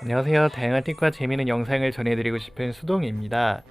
안녕하세요. 다양한 팁과 재미있는 영상을 전해드리고 싶은 수동입니다.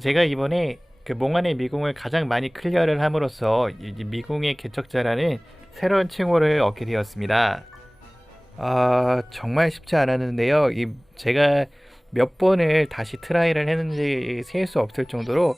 제가 이번에 그 몽환의 미궁을 가장 많이 클리어를 함으로써 이 미궁의 개척자라는 새로운 칭호를 얻게 되었습니다. 아 정말 쉽지 않았는데요. 이 제가 몇 번을 다시 트라이를 했는지 셀 수 없을 정도로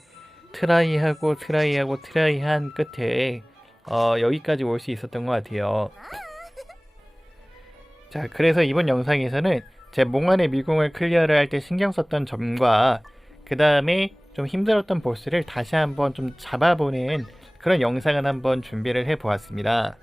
트라이하고 트라이하고 트라이한 끝에 어, 여기까지 올 수 있었던 것 같아요. 자, 그래서 이번 영상에서는 제 몽환의 미궁을 클리어를 할 때 신경 썼던 점과 그 다음에 좀 힘들었던 보스를 다시 한번 좀 잡아보는 그런 영상을 한번 준비를 해 보았습니다.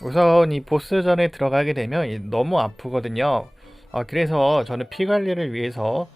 우선 이 보스전에 들어가게 되면 이 너무 아프거든요. 어, 그래서 저는 피 관리를 위해서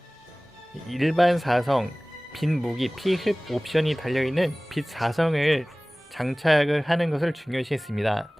일반 사성, 빈 무기, 피흡 옵션이 달려있는 빛 사성을 장착을 하는 것을 중요시했습니다.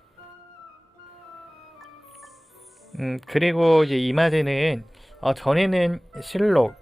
음, 그리고 이제 이마제는 어, 전에는 실록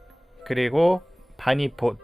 그리고 바니봇,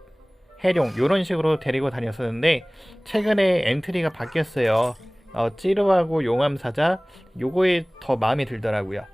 해룡 이런 식으로 데리고 다녔었는데 최근에 엔트리가 바뀌었어요. 어, 찌르하고 용암사자 요거에 더 마음에 들더라고요.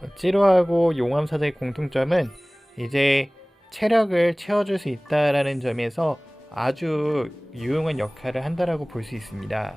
어, 찌르하고 용암사자의 공통점은 이제 체력을 채워줄 수 있다라는 점에서 아주 유용한 역할을 한다라고 볼 수 있습니다.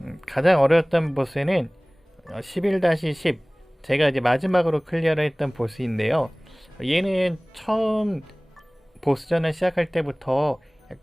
음, 가장 어려웠던 보스는 어, 11-10 제가 이제 마지막으로 클리어를 했던 보스인데요. 얘는 처음 보스전을 시작할 때부터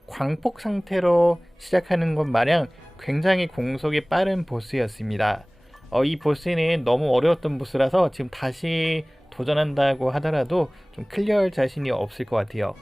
광폭 상태로 시작하는 것 마냥 굉장히 공속이 빠른 보스였습니다. 어, 이 보스는 너무 어려웠던 보스라서 지금 다시 도전한다고 하더라도 좀 클리어할 자신이 없을 것 같아요.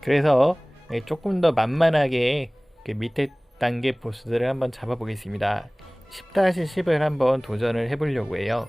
그래서 예, 조금 더 만만하게 그 밑에 단계 보스들을 한번 잡아보겠습니다. 10-10을 한번 도전을 해보려고 해요.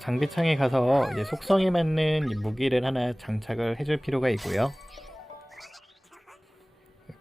장비창에 가서 속성에 맞는 이 무기를 하나 장착을 해줄 필요가 있고요.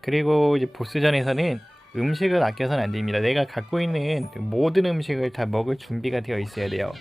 그리고 보스전에서는 음식을 아껴서는 안 됩니다. 내가 갖고 있는 모든 음식을 다 먹을 준비가 되어 있어야 돼요.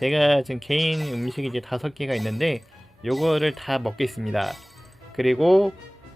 제가 지금 개인 음식이 이제 다섯 개가 있는데 요거를 다 먹겠습니다. 그리고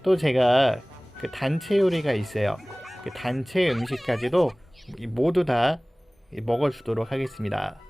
또 제가 그 단체 요리가 있어요. 그 단체 음식까지도 이 모두 다 먹어주도록 하겠습니다.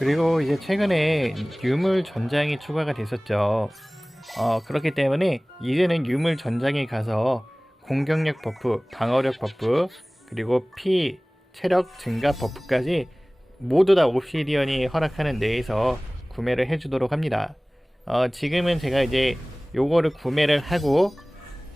그리고 이제 최근에 유물 전장이 추가가 됐었죠. 어, 그렇기 때문에 이제는 유물 전장에 가서 공격력 버프, 방어력 버프, 그리고 피, 체력 증가 버프까지 모두 다 옵시디언이 허락하는 내에서 구매를 해주도록 합니다. 어, 지금은 제가 이제 요거를 구매를 하고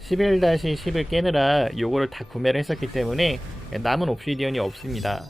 11-10을 깨느라 요거를 다 구매를 했었기 때문에 남은 옵시디언이 없습니다.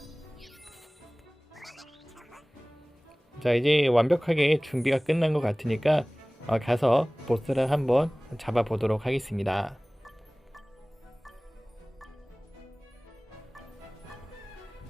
자 이제 완벽하게 준비가 끝난 것 같으니까 어, 가서 보스를 한번 잡아보도록 하겠습니다.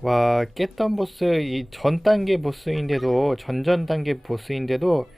와 깼던 보스 이 전 단계 보스인데도 전전 단계 보스인데도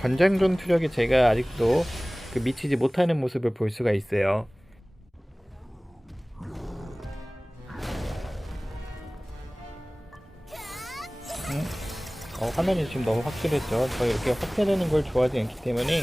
관장 전 투력이 제가 아직도 그 미치지 못하는 모습을 볼 수가 있어요. 어, 화면이 지금 너무 확실했죠. 저 이렇게 확대되는 걸 좋아하지 않기 때문에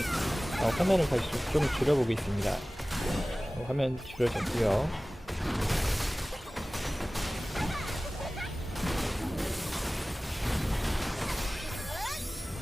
어, 화면을 다시 좀, 좀 줄여보겠습니다. 어, 화면 줄여졌고요.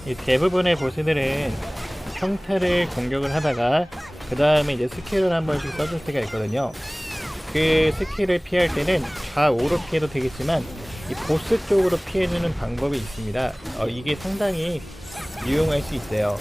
이 대부분의 보스들은 평타를 공격을 하다가 그 다음에 이제 스킬을 한 번씩 써줄 때가 있거든요. 그 스킬을 피할 때는 좌우로 피해도 되겠지만 이 보스 쪽으로 피해주는 방법이 있습니다. 어, 이게 상당히 유용할 수 있어요.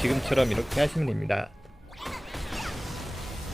지금처럼 이렇게 하시면 됩니다.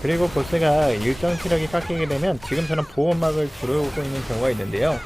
그리고 보스가 일정 체력이 깎이게 되면 지금처럼 보호막을 들어오고 있는 경우가 있는데요.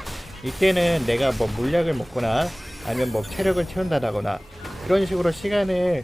이때는 내가 뭐 물약을 먹거나 아니면 뭐 체력을 채운다거나 그런 식으로 시간을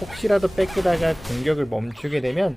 혹시라도 뺏기다가 공격을 멈추게 되면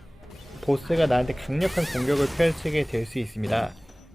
보스가 나한테 강력한 공격을 펼치게 될 수 있습니다.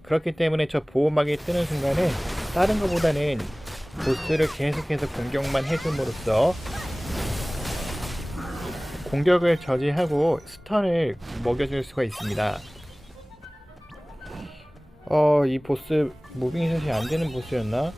그렇기 때문에 저 보호막이 뜨는 순간에 다른 것보다는 보스를 계속해서 공격만 해줌으로써 공격을 저지하고 스턴을 먹여줄 수가 있습니다. 어, 이 보스 무빙샷이 안 되는 보스였나?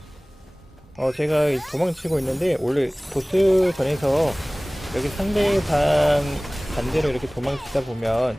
어, 제가 도망치고 있는데 원래 보스 전에서 여기 상대방 반대로 이렇게 도망치다 보면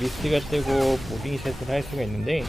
미스가 뜨고 무빙샷을 할 수가 있는데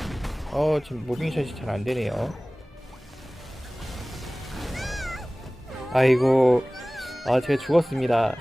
어, 지금 무빙샷이 잘 안 되네요. 아이고, 아, 제가 죽었습니다.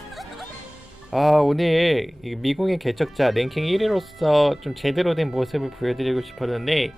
아, 오늘 이 미궁의 개척자 랭킹 1위로서 좀 제대로 된 모습을 보여드리고 싶었는데,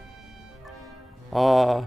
아,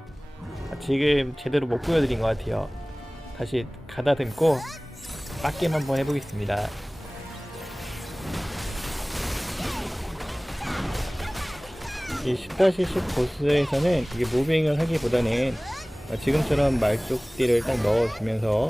지금 제대로 못 보여드린 것 같아요. 다시 가다듬고 빡겜 한번 해보겠습니다. 이 10-10 보스에서는 이게 무빙을 하기보다는 어, 지금처럼 말뚝띠를 딱 넣어주면서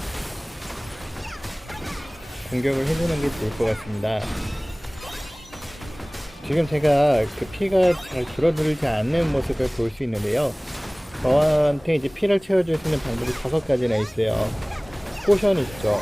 공격을 해주는 게 좋을 것 같습니다. 지금 제가 그 피가 잘 줄어들지 않는 모습을 볼 수 있는데요. 저한테 이제 피를 채워줄 수 있는 방법이 다섯 가지나 있어요. 포션 있죠.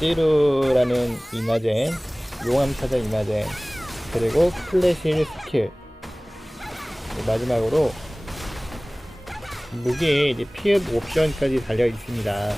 찌루라는 이마젠, 용암사자 이마젠, 그리고 클래실 스킬. 마지막으로 무기에 이제 피해 옵션까지 달려 있습니다.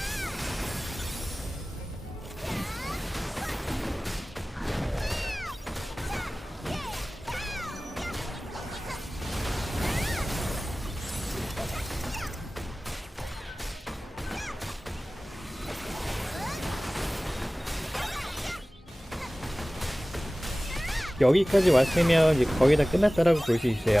여기까지 왔으면 이제 거의 다 끝났다라고 볼 수 있어요.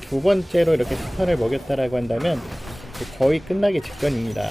두 번째로 이렇게 스턴을 먹였다라고 한다면 거의 끝나기 직전입니다.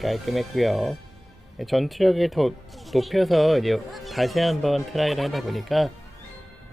깔끔했고요. 전투력을 더 높여서 이제 다시 한번 트라이를 하다 보니까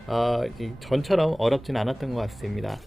어, 전처럼 어렵진 않았던 것 같습니다.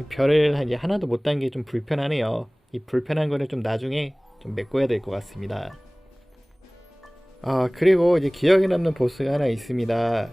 이 별을 이제 하나도 못 단 게 좀 불편하네요. 이 불편한 거를 좀 나중에 좀 메꿔야 될 것 같습니다. 아 그리고 이제 기억에 남는 보스가 하나 있습니다.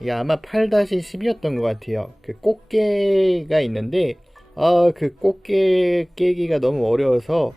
이게 아마 8-10이었던 것 같아요. 그 꽃게가 있는데 아 그 꽃게 깨기가 너무 어려워서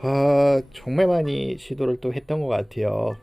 아 정말 많이 시도를 또 했던 것 같아요.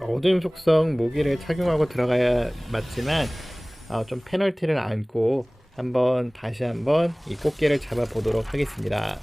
어둠 속성 무기를 착용하고 들어가야 맞지만 어, 좀 페널티를 안고 한번 다시 한번 이 꽃게를 잡아 보도록 하겠습니다.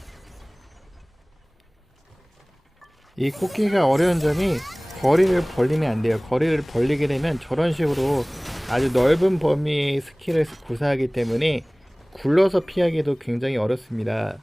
이 꽃게가 어려운 점이 거리를 벌리면 안 돼요. 거리를 벌리게 되면 저런 식으로 아주 넓은 범위의 스킬을 구사하기 때문에 굴러서 피하기도 굉장히 어렵습니다.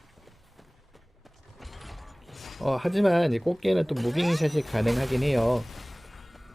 어, 하지만 이 꽃게는 또 무빙샷이 가능하긴 해요.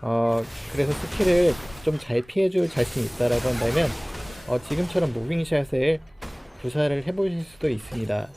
어, 그래서 스킬을 좀 잘 피해줄 자신이 있다라고 한다면 어, 지금처럼 무빙샷을 구사를 해보실 수도 있습니다.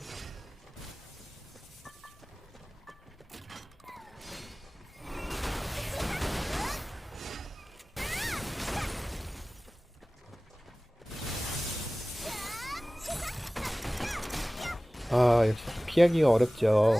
아, 역시 피하기가 어렵죠.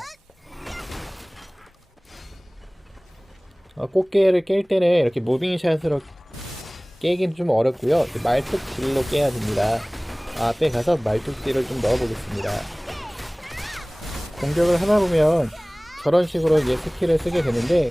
꽃게를 깰 때는 이렇게 무빙샷으로 깨긴 좀 어렵고요. 말뚝 딜로 깨야 됩니다. 아, 앞에 가서 말뚝 딜을 좀 넣어보겠습니다. 공격을 하다 보면 저런 식으로 이제 스킬을 쓰게 되는데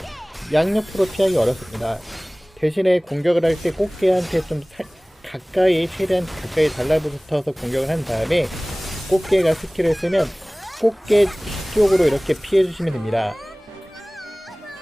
양옆으로 피하기 어렵습니다. 대신에 공격을 할 때 꽃게한테 좀 살, 가까이 최대한 가까이 달라붙어서 공격을 한 다음에 꽃게가 스킬을 쓰면 꽃게 뒤쪽으로 이렇게 피해 주시면 됩니다.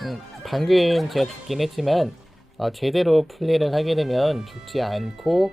음, 방금 제가 죽긴 했지만 어, 제대로 플레이를 하게 되면 죽지 않고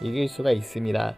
이길 수가 있습니다.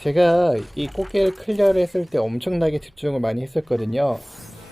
제가 이 꽃게를 클리어를 했을 때 엄청나게 집중을 많이 했었거든요.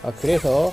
아, 그래서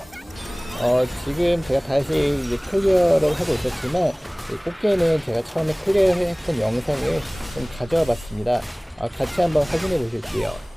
어, 지금 제가 다시 이제 클리어를 하고 있었지만 이 꽃게는 제가 처음에 클리어했던 영상을 좀 가져와 봤습니다. 아, 같이 한번 확인해 보실게요.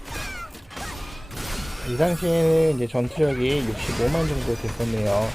이 당시에는 이제 전투력이 65만 정도 됐었네요.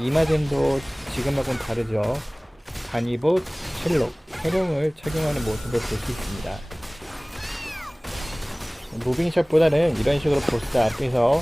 이마젠도 지금하고는 다르죠. 바니봇, 첼록, 해룡을 착용하는 모습을 볼 수 있습니다. 무빙샷보다는 이런 식으로 보스 앞에서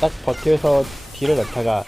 딱 버텨서 딜을 넣다가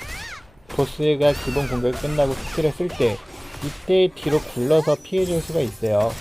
보스가 기본 공격 끝나고 스킬을 쓸 때 이때 뒤로 굴러서 피해줄 수가 있어요.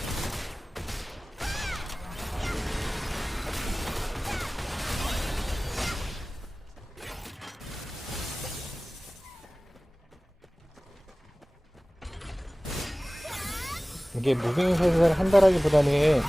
이게 무빙샷을 한다라기보다는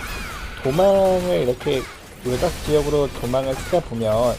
도망을 이렇게 외곽 지역으로 도망을 치다 보면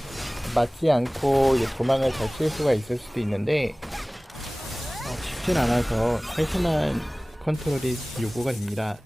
맞지 않고 도망을 잘 칠 수가 있을 수도 있는데 어, 쉽진 않아서 세심한 컨트롤이 요구가 됩니다.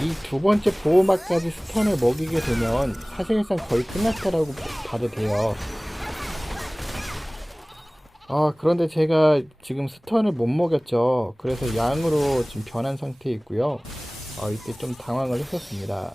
이 두 번째 보호막까지 스턴을 먹이게 되면 사실상 거의 끝났다라고 봐도 돼요. 아, 그런데 제가 지금 스턴을 못 먹였죠. 그래서 양으로 지금 변한 상태에 있고요. 어, 이때 좀 당황을 했었습니다.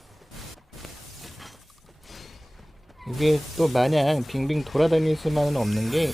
이게 또 마냥 빙빙 돌아다닐 수만은 없는 게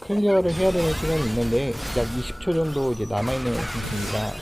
클리어를 해야 되는 시간이 있는데 약 20초 정도 이제 남아있는 상태입니다.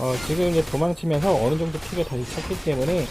어, 지금 이제 도망치면서 어느 정도 피가 다시 찼기 때문에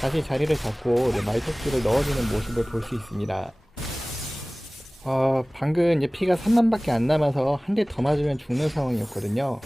다시 자리를 잡고 말토끼를 넣어주는 모습을 볼 수 있습니다. 어, 방금 이제 피가 3만밖에 안 남아서 한 대 더 맞으면 죽는 상황이었거든요.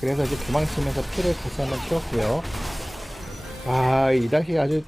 그래서 이제 도망치면서 피를 다시 한번 채웠고요. 와, 이 당시 아주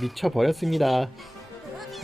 미쳐버렸습니다.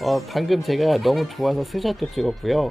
어, 방금 제가 너무 좋아서 스샷도 찍었고요.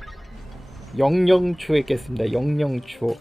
영영추 했겠습니다. 영영추.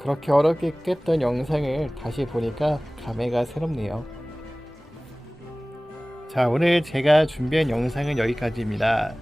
그렇게 어렵게 깼던 영상을 다시 보니까 감회가 새롭네요. 자, 오늘 제가 준비한 영상은 여기까지입니다.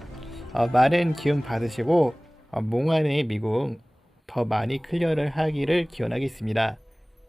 어, 많은 기운 받으시고 어, 몽환의 미궁 더 많이 클리어를 하기를 기원하겠습니다.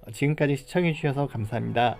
어, 지금까지 시청해주셔서 감사합니다.